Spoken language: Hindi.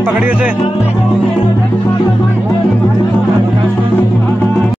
भाई पकड़ी उसे।